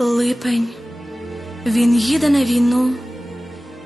Липень, він їде на війну,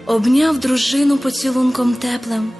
обняв дружину поцілунком теплим,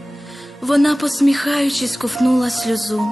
вона, посміхаючись, ковтнула сльозу.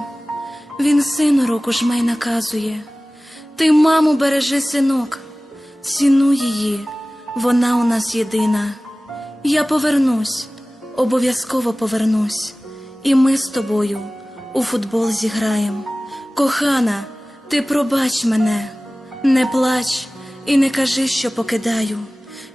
Він сину руку жмей наказує. Ти, маму, бережи синок, цінуй її, вона у нас єдина. Я повернусь, обов'язково повернусь, і ми з тобою у футбол зіграєм. Кохана, ти пробач мене, не плач і не кажи, що покидаю.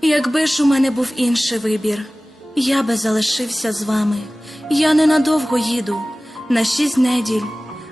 Якби ж у мене був інший вибір, я би залишився з вами. Я ненадовго їду, на шість неділь.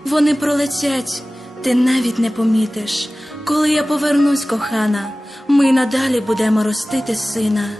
Вони пролетять, ти навіть не помітиш. Коли я повернусь, кохана, ми надалі будемо ростити сина.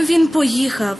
Він поїхав.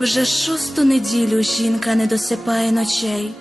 Вже шосту неділю жінка не досипає ночей.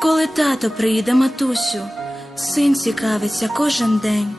Коли тато приїде матусю, син цікавиться кожен день.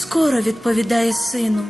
Скоро відповідає сину,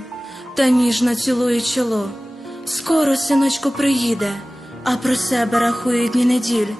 та ніжно цілує чоло. Скоро синочку приїде, а про себе рахує дні неділь.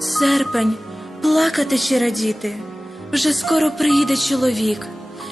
Серпень, плакати чи радіти. Вже скоро приїде чоловік.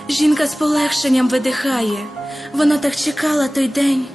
Жінка з полегшенням видихає. Вона так чекала той день.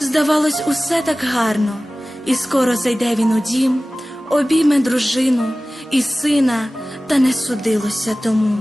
Здавалось, усе так гарно, і скоро зайде він у дім, обійме дружину і сина, та не судилося тому.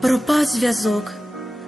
Пропав зв'язок.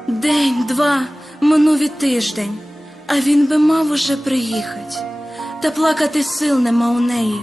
День, два, минув і тиждень, а він би мав уже приїхать. Та плакати сил нема у неї.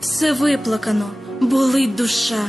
Все виплакано, болить душа.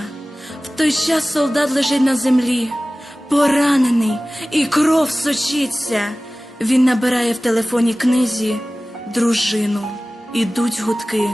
В той час солдат лежить на землі, поранений, і кров сочиться. Він набирає в телефоні книзі дружину. Ідуть гудки.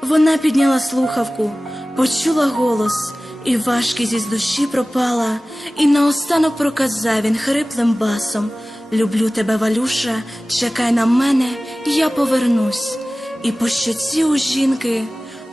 Вона підняла слухавку, почула голос, і важкість із душі пропала, і наостанок проказав він хриплим басом: Люблю тебе, Валюша, чекай на мене, я повернусь. І по щоці у жінки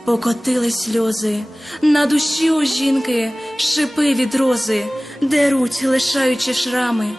покотили сльози, на душі у жінки шипи від рози, деруть, лишаючи шрами,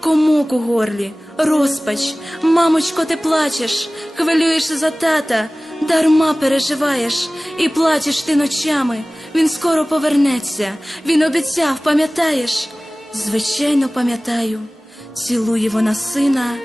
комок у горлі, розпач, мамочко, ти плачеш, хвилюєшся за тата, дарма переживаєш, і плачеш ти ночами. Він скоро повернеться, він обіцяв, пам'ятаєш? Звичайно, пам'ятаю, цілує вона сина,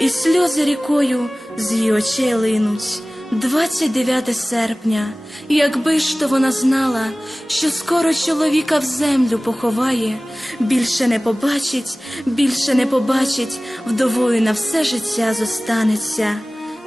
і сльози рікою з її очей линуть. 29 серпня, якби ж то вона знала, що скоро чоловіка в землю поховає, більше не побачить, більше не побачить, вдовою на все життя зостанеться.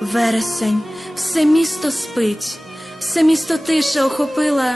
Вересень, все місто спить, все місто тиша охопила,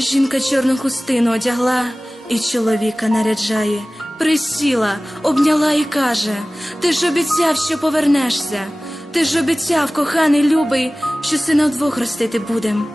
жінка чорну хустину одягла і чоловіка наряджає. Присіла, обняла і каже: Ти ж обіцяв, що повернешся. Ти ж обіцяв, коханий любий, що сина вдвох ростити будем.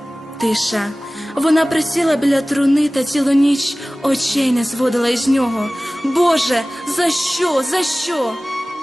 Тиша. Вона присіла біля труни та цілу ніч очей не зводила із нього. Боже, за що? За що?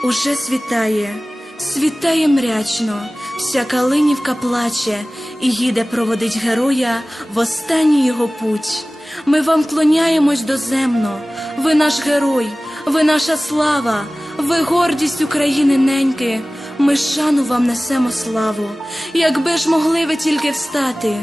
Уже світає, світає мрячно, вся калинівка плаче і їде проводить героя в останній його путь. Ми вам клоняємось доземно, ви наш герой, ви наша слава, ви гордість України неньки. Ми шану вам несемо славу, якби ж могли ви тільки встати,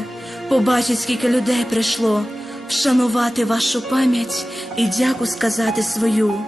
побачить, скільки людей прийшло, вшанувати вашу пам'ять і дяку сказати свою.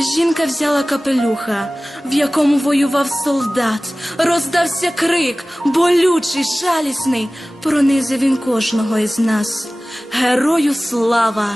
Жінка взяла капелюха, в якому воював солдат, роздався крик, болючий, жалісний, пронизив він кожного із нас. Герою слава!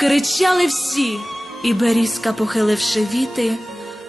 кричали всі, і берізка, похиливши віти,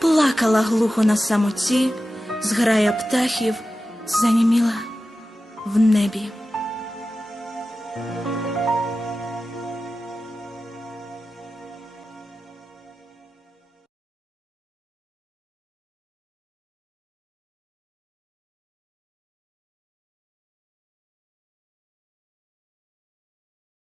плакала глухо на самоті, зграя птахів заніміла в небі.